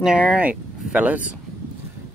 Alright, fellas.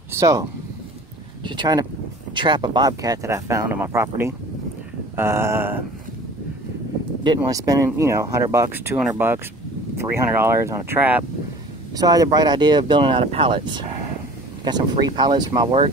So, just trying to trap a bobcat that I found on my property. Uh, didn't want to spend, you know, 100 bucks, 200 bucks, $300 on a trap. So I had the bright idea of building out of pallets. Got some free pallets for my work.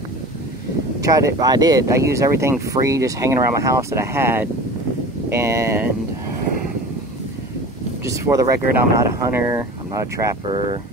Tried it, I did. I used everything free just hanging around my house that I had. And just for the record, I'm not a hunter, I'm not a trapper.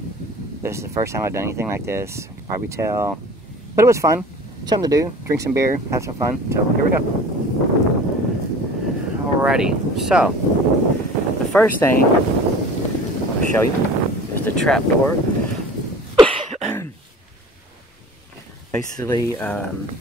This is the first time I've done anything like this. Probably tell. But it was fun. Something to do. Drink some beer, have some fun. So here we go. Alrighty. So, the first thing I want to show you is the trap door. Basically, um,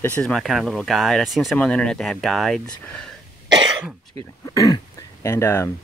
this is my kind of little guide. I've seen some on the internet that have guides. Excuse me. and um,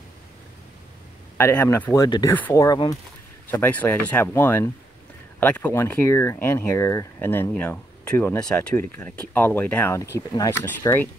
I didn't have enough wood to do four of them. So basically I just have one. I like to put one here and here, and then, you know, two on this side too to kind of keep all the way down to keep it nice and straight.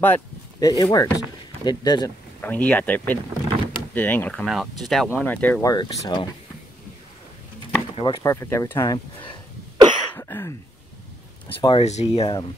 But it, it works. It doesn't, I mean, you got the, it, it ain't gonna come out. Just that one right there works, so. It works perfect every time. as far as the, um,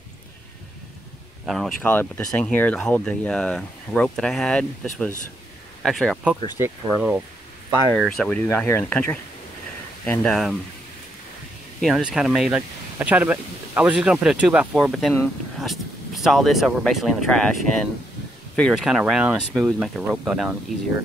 I don't know what you call it, but this thing here to hold the uh, rope that I had, this was actually a poker stick for a little fires that we do out here in the country. And, um, you know, just kind of made like, I tried to, but I was just going to put a 2 by 4 but then I saw this over basically in the trash and figured it was kind of round and smooth, make the rope go down easier.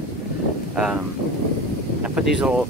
Um, I put these little,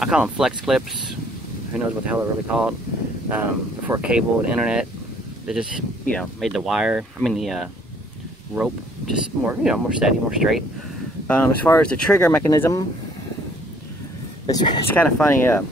I call them flex clips. Who knows what the hell they're really called. Um, before cable and internet. They just, you know, made the wire, I mean the uh, rope just more, you know, more steady, more straight. Um, as far as the trigger mechanism, it's, it's kind of funny. Uh,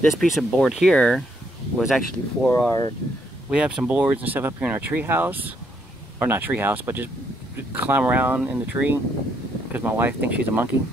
this piece of board here was actually for our, we have some boards and stuff up here in our tree house, or not tree house, but just climb around in the tree because my wife thinks she's a monkey.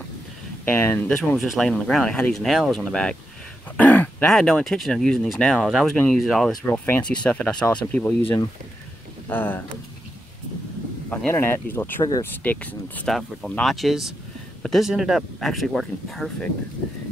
And this one was just laying on the ground. It had these nails on the back. I had no intention of using these nails. I was going to use all this real fancy stuff that I saw some people using uh, on the internet, these little trigger sticks and stuff with little notches. But this ended up actually working perfect,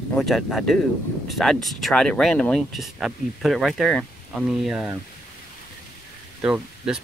which I, I do. Just, I just tried it randomly. Just I, you put it right there on the uh, this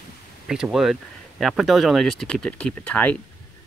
piece of wood, and I put those on there just to keep it keep it tight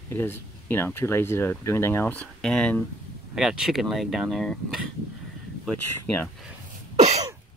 because you know I'm too lazy to do anything else. And I got a chicken leg down there, which you know,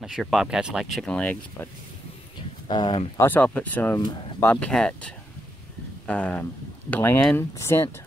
not sure if bobcats like chicken legs, but um, also I'll put some bobcat um, gland scent.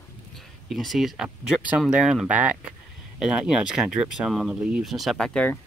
You can see I drip some there in the back. And I, you know, just kind of drip some on the leaves and stuff back there.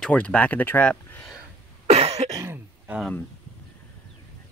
Towards the back of the trap. um,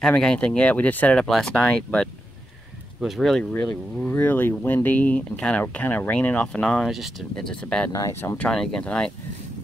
haven't got anything yet. We did set it up last night, but it was really, really, really windy and kind of kind of raining off and on. It's just it's just a bad night, so I'm trying it again tonight.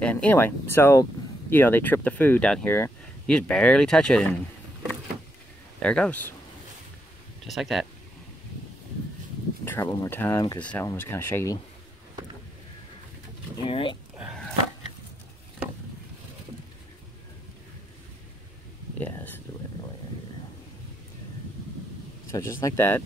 And anyway, so you know they tripped the food down here. You just barely touch it, and there it goes. Just like that. Try it one more time because that one was kind of shady. Alright. Yes, do it right here. So just like that,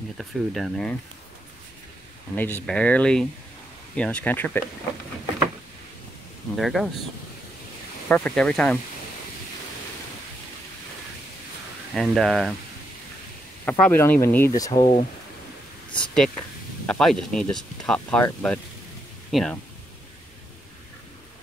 you get the food down there. And they just barely, you know, just kind of trip it. And there it goes. Perfect every time. And uh, I probably don't even need this whole stick. I probably just need this top part, but you know,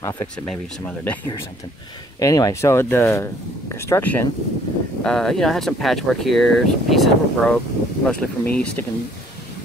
I'll fix it maybe some other day or something. Anyway, so the construction, uh, you know, I had some patchwork here. Some pieces were broke, mostly for me sticking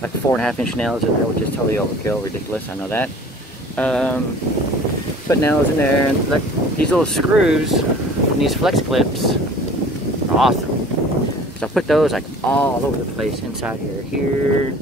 like four and a half inch nails in there, which is totally overkill, ridiculous. I know that. Um, put nails in there, and like these little screws and these flex clips are awesome. So I put those like all over the place inside here, here,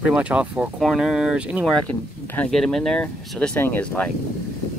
pretty much all four corners, anywhere I can kind of get them in there. So this thing is like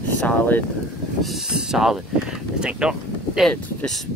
solid, solid. This thing don't, it's just,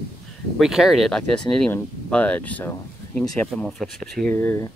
we carried it like this and it didn't even budge. So you can see I put more flip strips here,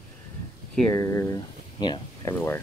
here, you know, everywhere.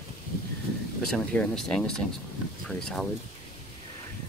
Put some here in this thing. This thing's pretty solid.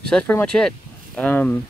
So that's pretty much it. Um,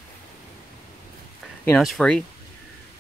you know, it's free.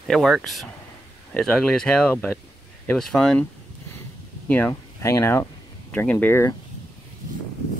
It works. It's ugly as hell, but it was fun. You know, hanging out, drinking beer.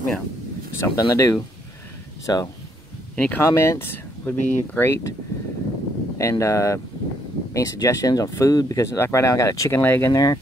you know, something to do. So, any comments would be great. And uh, any suggestions on food, because like right now I got a chicken leg in there.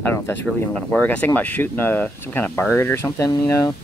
I don't know if that's really even going to work. I was thinking about shooting a, some kind of bird or something, you know.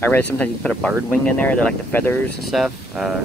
I read sometimes you can put a bird wing in there. They're like the feathers and stuff. Uh,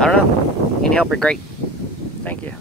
I don't know. Any help are great. Thank you.